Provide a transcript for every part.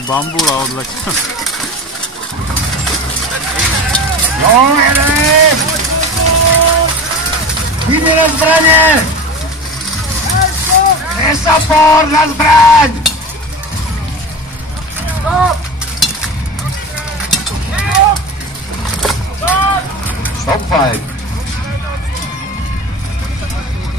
bambula odletěl. Jo, jedeš! na zbraně! Nesapor na zbraň! Stop Stop. fight!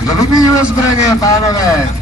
Kdo vyměnil zbraně, pánové?